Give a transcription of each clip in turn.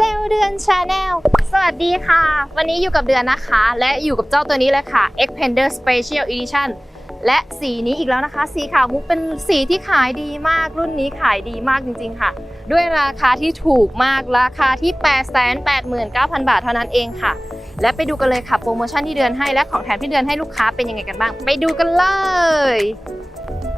เซลเดือนชาแนลสวัสดีค่ะ วันนี้อยู่กับเดือนนะคะ และอยู่กับเจ้าตัวนี้เลยค่ะ Expander Special Edition และสีนี้อีกแล้วนะคะ สีขาวมุกเป็นสีที่ขายดีมาก รุ่นนี้ขายดีมากจริง ๆ ค่ะ ด้วยราคาที่ถูกมากราคาที่ 889,000 บาทเท่านั้นเองค่ะ และไปดูกันเลยค่ะโปรโมชั่นที่เดือนให้และของแถมที่เดือนให้ลูกค้าเป็นยังไงกันบ้าง ไปดูกันเลย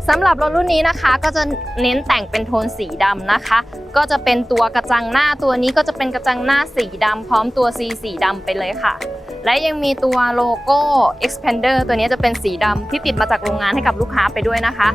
สำหรับรถรุ่นนี้นะคะ ก็จะเน้นแต่งเป็นโทนสีดำนะคะ ก็จะเป็นตัวกระจังหน้าตัวนี้ก็จะเป็นกระจังหน้าสีดำพร้อมตัว C สีดำไปเลยค่ะ และยังมีตัวโลโก้ expander ตัวนี้จะเป็นสีดำที่ติดมาจากโรงงานให้กับลูกค้าไปด้วยนะคะ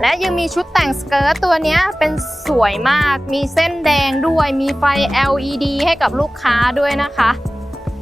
และยังมีชุดแต่งสเกิร์ตตัวนี้เป็นสวยมาก มีเส้นแดงด้วย มีไฟ LED ให้กับลูกค้าด้วยนะคะ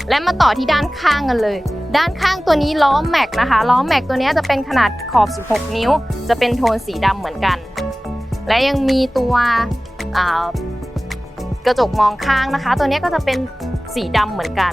และมาต่อที่ด้านข้างกันเลย ด้านข้างตัวนี้ล้อแม็กนะคะ ล้อแม็กตัวนี้จะเป็นขนาดขอบ 16 นิ้ว จะเป็นโทนสีดำเหมือนกัน และยังมีตัวกระจกมองข้างนะคะ ตัวนี้ก็จะเป็นสีดำเหมือนกัน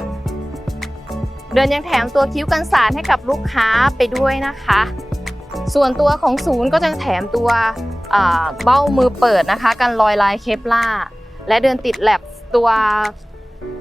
เดินยังแถมตัวคิ้วกันสาดให้กับลูกค้าไปด้วยนะคะ ส่วนตัวของศูนย์ก็จะแถมตัวเบ้ามือเปิดนะคะกันรอยลายเคปล่าและเดินติดแลบตัว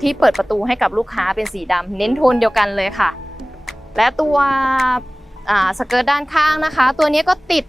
ที่เปิดประตูให้กับลูกค้าเป็นสีดำเน้นโทนเดียวกันเลยค่ะ และตัวสเกิร์ตด้านข้างนะคะ ตัวนี้ก็ติด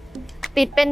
ติดเป็น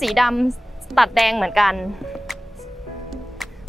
สีดำตัดแดงเหมือนกัน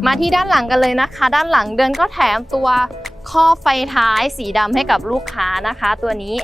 มาที่ด้านหลังกันเลยนะคะ ด้านหลังเดินก็แถมตัวข้อไฟท้ายสีดำให้กับลูกค้านะคะ ตัวนี้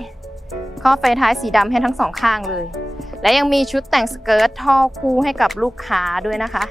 ข้อไฟท้ายสีดำให้ทั้งสองข้างเลย และยังมีชุดแต่งสเกิร์ตท่อคู่ให้กับลูกค้าด้วยนะคะ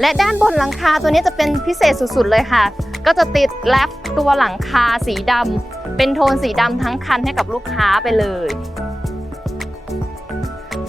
และด้านบนหลังคาตัวนี้จะเป็นพิเศษสุดๆเลยค่ะ ก็จะติดแรปตัวหลังคาสีดำเป็นโทนสีดำทั้งคันให้กับลูกค้าไปเลย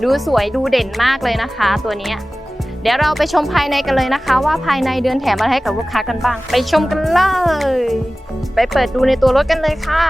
ดูสวยดูเด่นมากเลยนะคะ ตัวนี้เดี๋ยวเราไปชมภายในกันเลยนะคะ ว่าภายในเดือนแถมอะไรให้กับลูกค้ากันบ้าง ไปชมกันเลย ไปเปิดดูในตัวรถกันเลยค่ะ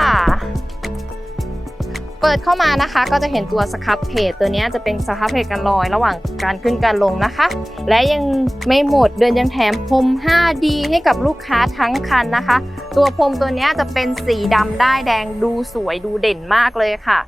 เปิดเข้ามานะคะ ก็จะเห็นตัวสครับเพจตัวนี้จะเป็นสครับเพจกันลอยระหว่างการขึ้นการลงนะคะ และยังไม่หมดเดือนยังแถมพรม 5D ให้กับลูกค้าทั้งคันนะคะ ตัวพรมตัวนี้จะเป็นสีดำได้แดงดูสวยดูเด่นมากเลยค่ะ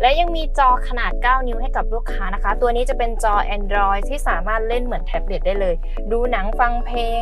และยังมีจอขนาด 9 นิ้วให้กับลูกค้านะคะ ตัวนี้จะเป็นจอ Android ที่สามารถเล่นเหมือนแท็บเล็ตได้เลย ดูหนังฟังเพลง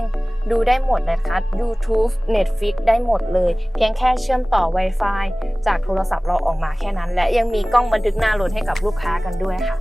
ดูได้หมดเลยนะคะ YouTube Netflix ได้หมดเลย เพียงแค่เชื่อมต่อ Wi-Fi จากโทรศัพท์เราออกมาแค่นั้น และยังมีกล้องบันทึกหน้ารถให้กับลูกค้ากันด้วยค่ะ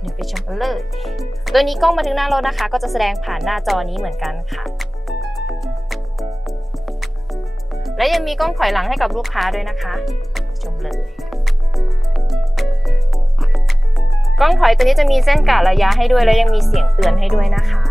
เดี๋ยวไปชมกันเลย ตัวนี้กล้องบันทึกหน้ารถนะคะ ก็จะแสดงผ่านหน้าจอนี้เหมือนกันค่ะและยังมีกล้องถอยหลังให้กับลูกค้าด้วยนะคะ ชมเลย กล้องถอยตัวนี้จะมีเส้นกะระยะให้ด้วย แล้วยังมีเสียงเตือนให้ด้วยนะคะ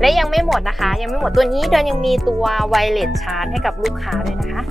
และยังไม่หมดนะคะ ยังไม่หมดตัวนี้เดินยังมีตัวไวเลสชาร์จให้กับลูกค้าด้วยนะคะ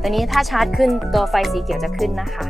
ตัวนี้ถ้าชาร์จขึ้นตัวไฟสีเขียวจะขึ้นนะคะ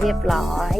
เรียบร้อย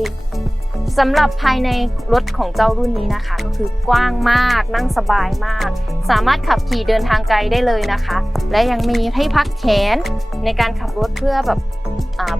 สำหรับภายในรถของเจ้ารุ่นนี้นะคะ ก็คือกว้างมากนั่งสบายมาก สามารถขับขี่เดินทางไกลได้เลยนะคะ และยังมีให้พักแขนในการขับรถเพื่อแบบ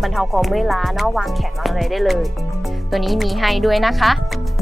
บรรเทาความเมื่อยล้าเนาะวางแขนวางอะไรได้เลย ตัวนี้มีให้ด้วยนะคะ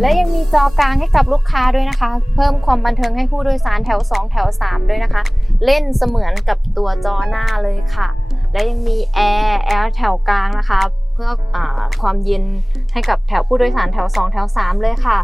และยังมีจอกลางให้กับลูกค้าด้วยนะคะ เพิ่มความบันเทิงให้ผู้โดยสารแถว 2 แถว 3 ด้วยนะคะ เล่นเสมือนกับตัวจอหน้าเลยค่ะ และยังมีแอร์แอร์แถวกลางนะคะ พื่ออความเย็นให้กับแถวผู้โดยสารแถว 2 แถว 3 เลยค่ะ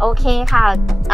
โอเคค่ะ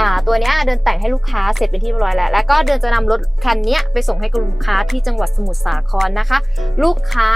ะตัวนี้เดินแต่งให้ลูกค้าเสร็จเป็นที่เรียบร้อยแล้ว แล้วก็เดินจะนำรถคันนี้ไปส่งให้กับลูกค้าที่จังหวัดสมุทรสาครนะคะ ลูกค้า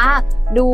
ดู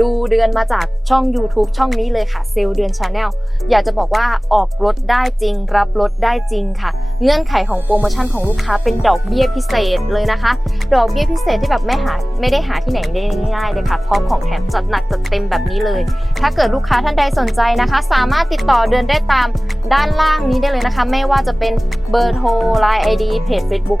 ดูเดือนมาจากช่อง YouTube ช่องนี้เลยค่ะเซลเดือนชาแนลอยากจะบอกว่าออกรถได้จริง รับรถได้จริงค่ะ เงื่อนไขของโปรโมชั่นของลูกค้าเป็นดอกเบี้ยพิเศษเลยนะคะ ดอกเบี้ยพิเศษที่แบบไม่หาไม่ได้หาที่ไหนได้ง่ายๆเลยค่ะพร้อมของแถมจัดหนักจัดเต็มแบบนี้เลย ถ้าเกิดลูกค้าท่านใดสนใจนะคะ สามารถติดต่อเดือนได้ตามด้านล่างนี้ได้เลยนะคะ ไม่ว่าจะเป็นเบอร์โทร Line ID เพจ Facebook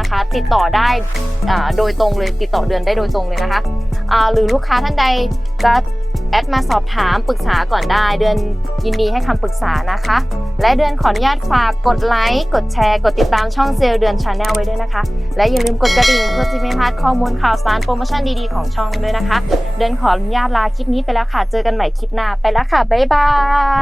นะคะ ติดต่อได้โดยตรงเลยติดต่อเดือนได้โดยตรงเลยนะคะหรือลูกค้าท่านใดจะแอดมาสอบถามปรึกษาก่อนได้ เดือนยินดีให้คำปรึกษานะคะ และเดือนขออนุญาตฝากกดไลค์กดแชร์ กดติดตามช่องเซลเดือนชาแนลไว้ด้วยนะคะ และอย่าลืมกดกระดิ่งเพื่อจะไม่พลาดข้อมูลข่าวสารโปรโมชั่นดีๆของช่องด้วยนะคะ เดือนขออนุญาตลาคลิปนี้ไปแล้วค่ะ เจอกันใหม่คลิปหน้าไปแล้วค่ะบ๊ายบา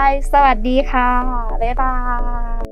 ย สวัสดีค่ะบ๊ายบาย